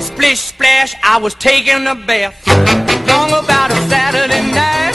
Splish splash, I was taking a bath. Long about a Saturday night.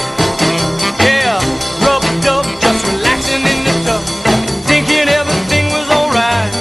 Yeah, rubbed up, just relaxing in the tub. Thinking everything was alright.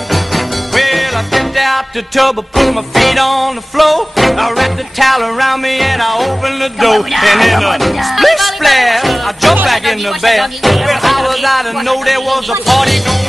Well, I stepped out the tub, I put my feet on the floor. I wrapped the towel around me and I opened the door. And in a splish splash, I jumped back in the bath. Well, how was I to know there was a party going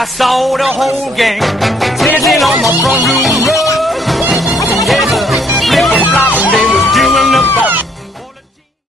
I saw the whole gang